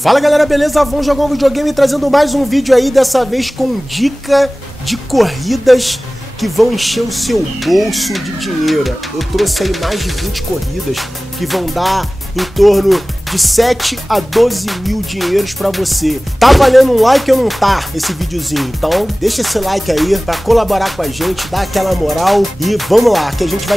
Fala galera, beleza? Vamos jogar um videogame trazendo mais um vídeo aí, dessa vez com dica de corridas que vão encher o seu bolso de dinheiro. Eu trouxe aí mais de 20 corridas que vão dar em torno de 7 a 12 mil dinheiros para você. Tá valendo um like ou não tá esse videozinho? Então deixa esse like aí para colaborar com a gente, dar aquela moral e vamos lá, que a gente vai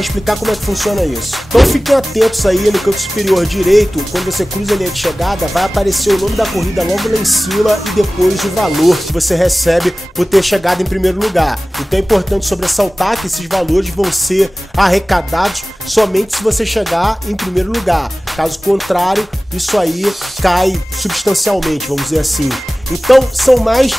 explicar como é que funciona isso. Então fiquem atentos aí no canto superior direito, quando você cruza a linha de chegada, vai aparecer o nome da corrida logo lá em cima e depois o valor que você recebe por ter chegado em primeiro lugar. Então é importante sobressaltar que esses valores vão ser arrecadados somente se você chegar em primeiro lugar. Caso contrário, isso aí cai substancialmente, vamos dizer assim. Então são mais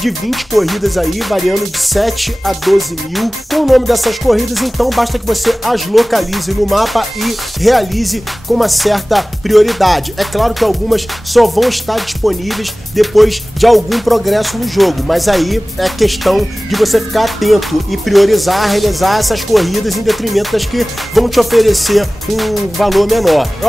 de 20 corridas aí, variando de 7 a 12 mil. Com o nome dessas corridas, então basta que você as localize no mapa e realize com uma certa prioridade. É claro que algumas só vão estar disponíveis depois de algum progresso no jogo, mas aí é questão de você ficar atento e priorizar, realizar essas corridas em detrimento das que vão te oferecer um valor menor. Eu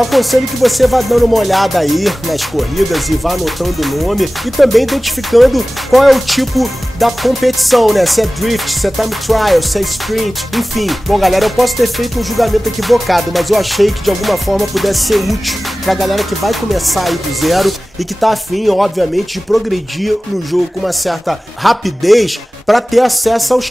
aconselho que você vá dando uma olhada aí nas corridas e vá anotando o nome e também identificando qual é o tipo da competição, né? Se é drift, se é time trial, se é sprint, enfim. Bom, galera, eu posso ter feito um julgamento equivocado, mas eu achei que de alguma forma pudesse ser útil pra galera que vai começar aí do zero e que tá afim, obviamente, de progredir no jogo com uma certa rapidez para ter acesso aos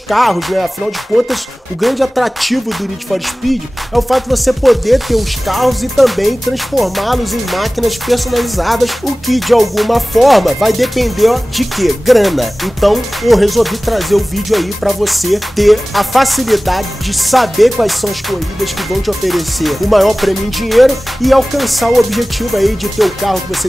carros, né? Afinal de contas, o grande atrativo do Need for Speed é o fato de você poder ter os carros e também transformá-los em máquinas personalizadas, o que de alguma forma vai depender de que? Grana. Então, eu resolvi trazer o vídeo aí para você ter a facilidade de saber quais são as corridas que vão te oferecer o maior prêmio em dinheiro e alcançar o objetivo aí de ter o carro que você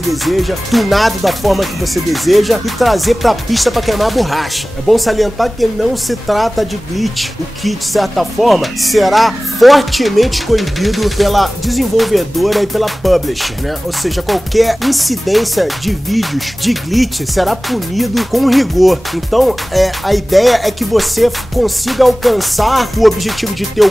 deseja, tunado da forma que você deseja e trazer para a pista para queimar borracha. É bom salientar que não se trata de glitch, o que de certa forma será fortemente coibido pela desenvolvedora e pela publisher, né? Ou seja, qualquer incidência de vídeos de glitch será punido com rigor. Então, é, a ideia é que você consiga alcançar o objetivo de ter o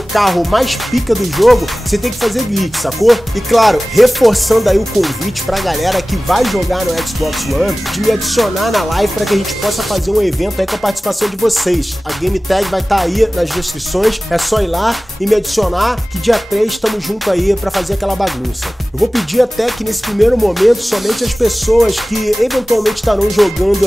carro mais pica do jogo, você tem que fazer glitch, sacou? E claro, reforçando aí o convite pra galera que vai jogar no Xbox One, de me adicionar na live para que a gente possa fazer um evento aí com a participação de vocês. A Game Tag vai estar tá aí nas descrições, é só ir lá e me adicionar que dia 3 estamos junto aí para fazer aquela bagunça. Eu vou pedir até que nesse primeiro momento somente as pessoas que eventualmente estarão jogando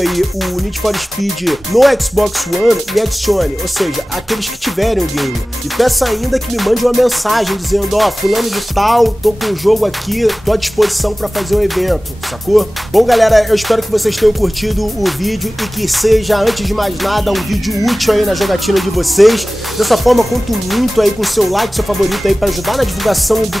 aí o Need for Speed no Xbox One me adicione, ou seja, aqueles que tiverem o game. E peça ainda que me mande uma mensagem dizendo, ó, oh, fulano de tal, tô com o jogo aqui, tô à disposição para fazer o um evento, sacou? Bom, galera, eu espero que vocês tenham curtido o vídeo e que seja, antes de mais nada, um vídeo útil aí na jogatina de vocês. Dessa forma, conto muito aí com seu like, seu favorito aí para ajudar na divulgação do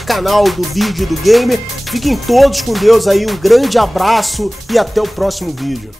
canal, do vídeo, do game. Fiquem todos com Deus aí, um grande abraço e até o próximo vídeo.